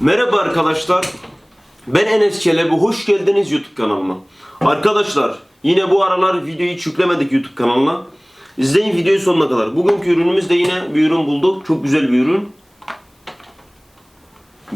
Merhaba arkadaşlar. Ben Enes Çelebi. Hoş geldiniz YouTube kanalıma. Arkadaşlar yine bu aralar videoyu yüklemedik YouTube kanalına. İzleyin videoyu sonuna kadar. Bugünkü ürünümüzde yine bir ürün bulduk. Çok güzel bir ürün.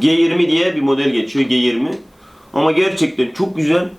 G20 diye bir model geçiyor. G20. Ama gerçekten çok güzel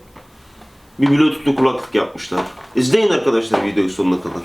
bir bluetoothlu kulaklık yapmışlar. İzleyin arkadaşlar videoyu sonuna kadar.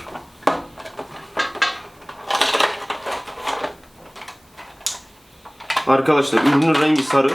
Arkadaşlar ürünün rengi sarı.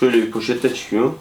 Şöyle bir poşette çıkıyor.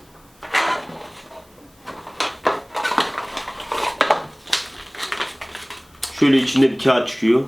Şöyle içinde bir kağıt çıkıyor.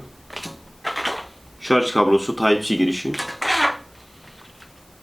Şarj kablosu Type-C girişi.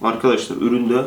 Arkadaşlar üründe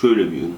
şöyle bir ürün.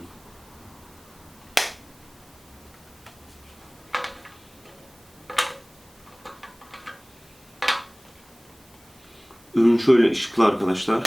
Ürün şöyle ışıklı arkadaşlar.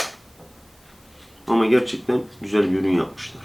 Ama gerçekten güzel bir ürün yapmışlar.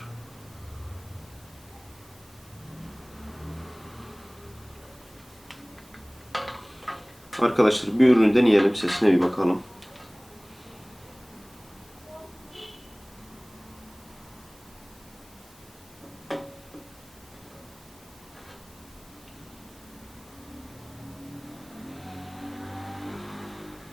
Arkadaşlar bir ürünü deneyelim. Sesine bir bakalım.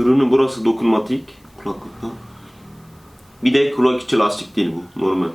Ürünün burası dokunmatik kulaklıkta. Bir de kulak içi lastik değil bu normal.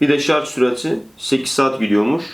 Bir de şarj süresi 8 saat gidiyormuş.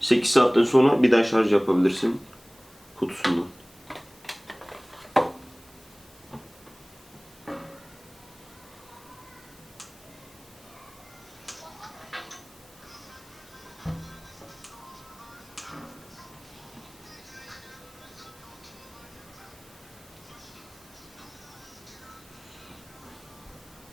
8 saatten sonra bir daha şarj yapabilirsin kutusundan.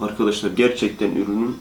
Arkadaşlar gerçekten ürünün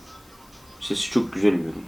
sesi çok güzel bir ürün.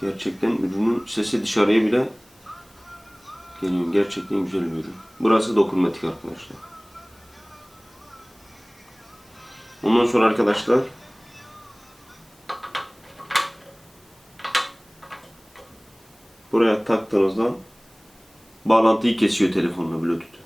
Gerçekten ürünün sesi dışarıya bile geliyor. Gerçekten güzel bir ürün. Burası dokunmatik arkadaşlar. Ondan sonra arkadaşlar buraya taktığınızda bağlantıyı kesiyor telefonla Bluetooth.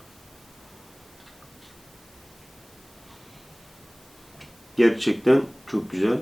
Gerçekten çok güzel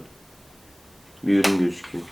bir ürün gözüküyor.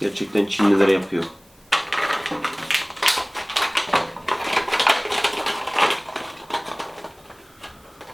Gerçekten Çinliler yapıyor.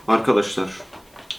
Arkadaşlar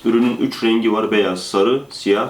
ürünün 3 rengi var. Beyaz, sarı, siyah.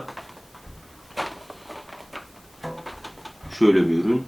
Şöyle bir ürün.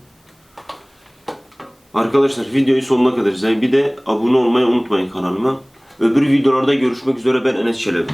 Arkadaşlar videoyu sonuna kadar izleyin. Bir de abone olmayı unutmayın kanalıma. Öbür videolarda görüşmek üzere ben Enes Çelebi.